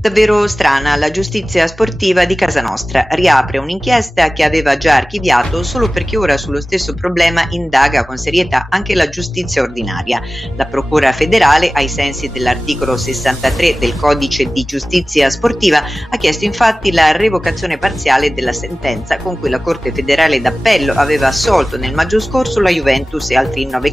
Davvero strana, la giustizia sportiva di casa nostra riapre un'inchiesta che aveva già archiviato solo perché ora sullo stesso problema indaga con serietà anche la giustizia ordinaria. La Procura federale, ai sensi dell'articolo 63 del Codice di giustizia sportiva, ha chiesto infatti la revocazione parziale della sentenza con cui la Corte federale d'appello aveva assolto nel maggio scorso la Juventus e altri nove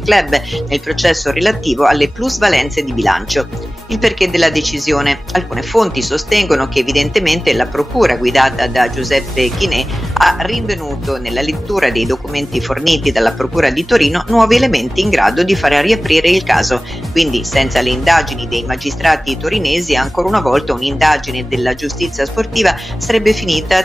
club nel processo relativo alle plusvalenze di bilancio. Il perché della decisione. Alcune fonti sostengono che evidentemente la procura guidata da Giuseppe Chinè ha rinvenuto nella lettura dei documenti forniti dalla procura di Torino nuovi elementi in grado di fare riaprire il caso. Quindi senza le indagini dei magistrati torinesi ancora una volta un'indagine della giustizia sportiva sarebbe finita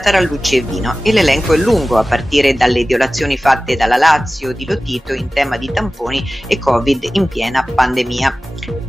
tra luci e vino e l'elenco è lungo a partire dalle violazioni fatte dalla Lazio di Lotito in tema di tamponi e Covid in piena pandemia.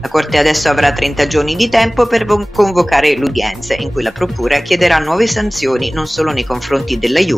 La Corte adesso avrà 30 giorni di tempo per convocare l'udienza in cui la Procura chiederà nuove sanzioni non solo nei confronti della Juve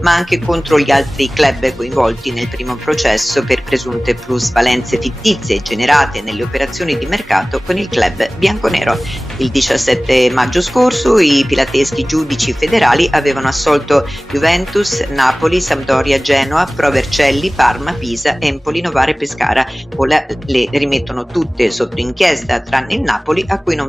ma anche contro gli altri club coinvolti nel primo processo per presunte plusvalenze fittizie generate nelle operazioni di mercato con il club bianconero. Il 17 maggio scorso i pilateschi giudici federali avevano assolto Juventus, Napoli, Sampdoria, Genoa, Pro Vercelli, Parma, Pisa, Empoli, Novare e Pescara. Ora le rimettono tutte sotto inchiesta tranne il Napoli a cui non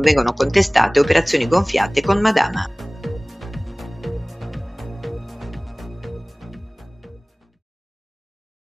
vengono contestate operazioni gonfiate con Madama.